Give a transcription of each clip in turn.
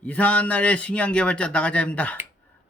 이상한 날의 신기한 개발자 나가자입니다.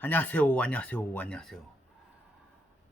안녕하세요. 안녕하세요. 안녕하세요.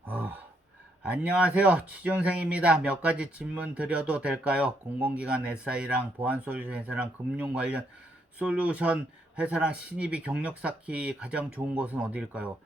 어, 안녕하세요. 취준생입니다. 몇 가지 질문 드려도 될까요? 공공기관 SI랑 보안 솔루션 회사랑 금융 관련 솔루션 회사랑 신입이 경력 쌓기 가장 좋은 곳은 어디일까요?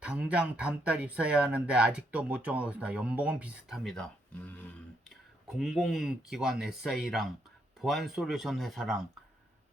당장 다음 달 입사해야 하는데 아직도 못 정하고 있습니다. 연봉은 비슷합니다. 음, 공공기관 SI랑 보안 솔루션 회사랑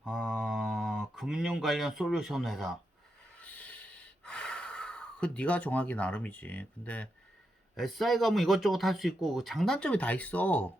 어, 금융 관련 솔루션 회사. 그 네가 정하기 나름이지. 근데 SI 가면 이것저것 할 수 있고 그 장단점이 다 있어.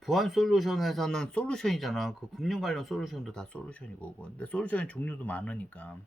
보안 솔루션 회사는 솔루션이잖아. 그 금융 관련 솔루션도 다 솔루션이고. 근데 솔루션 종류도 많으니까.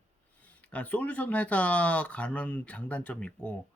그러니까 솔루션 회사 가는 장단점이 있고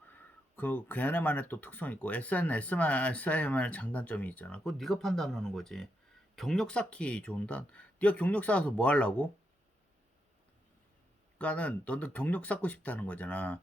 그 걔네만의 또 특성이 있고 SI는 SI만의 장단점이 있잖아. 그거 네가 판단하는 거지. 경력 쌓기 좋은다. 네가 경력 쌓아서 뭐 하려고? 그러니까는 너는 경력 쌓고 싶다는 거잖아.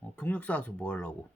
어, 경력 쌓아서 뭐 하려고?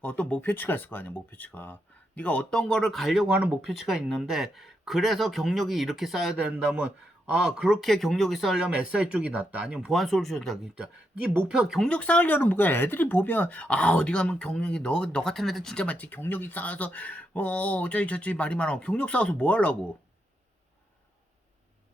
어떤 목표치가 있을 거 아니야, 목표치가. 네가 어떤 거를 가려고 하는 목표치가 있는데 그래서 경력이 이렇게 쌓여야 된다면 아 그렇게 경력이 쌓으려면 SI 쪽이 낫다. 아니면 보안 솔루션이다. 진짜. 네 목표 경력 쌓으려는 뭐야 애들이 보면 아 어디 가면 경력이 너 너 같은 애들 진짜 많지. 경력이 쌓아서 어 어쩌지 저쩌지 말이 많아. 경력 쌓아서 뭐 하려고?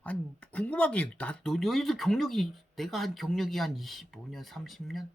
아니 궁금하게 나 너, 너희들 경력이 내가 한 경력이 한 25년 30년?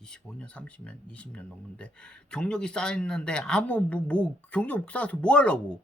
25년 30년? 20년 넘는데. 경력이 쌓였는데 아무 뭐, 뭐 경력 쌓아서 뭐 하려고?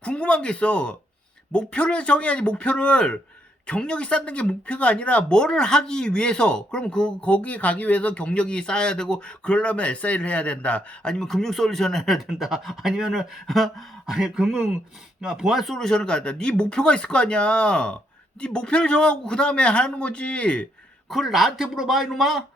궁금한 게 있어 목표를 정해야지 목표를. 경력이 쌓는 게 목표가 아니라 뭐를 하기 위해서 그럼 그 거기에 가기 위해서 경력이 쌓아야 되고 그러려면 SI를 해야 된다. 아니면 금융 솔루션을 해야 된다. 아니면은 아니 금융 아, 보안 솔루션을 가야 된다. 네 목표가 있을 거 아니야. 네 목표를 정하고 그 다음에 하는 거지. 그걸 나한테 물어봐 이놈아.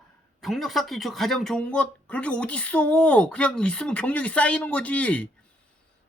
경력 쌓기 저 가장 좋은 것 그렇게 어딨어. 그냥 있으면 경력이 쌓이는 거지.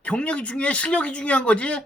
경력이 중요해? 실력이 중요한 거지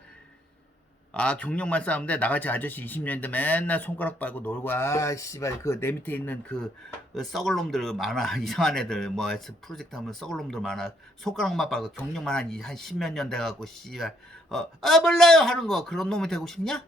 아 경력만 돼? 나같이 아저씨 20년인데 맨날 손가락 빨고 놀고 아 씨발 그 내 밑에 있는 그, 그 썩을 놈들 많아. 이상한 애들. 뭐 프로젝트 하면 썩을 놈들 많아. 손가락만 빨고 경력만 한, 한 십몇 년 돼갖고 씨발. 어아 몰라요! 하는 거 그런 놈이 되고 싶냐?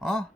어?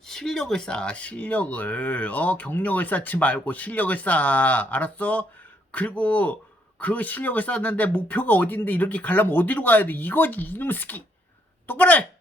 실력을 쌓아 실력을. 어 경력을 쌓지 말고 실력을 쌓아. 알았어? 그리고 그 실력을 쌓았는데 목표가 어딘데 이렇게 가려면 어디로 가야 돼? 이거지 이놈 스키 똑바로 해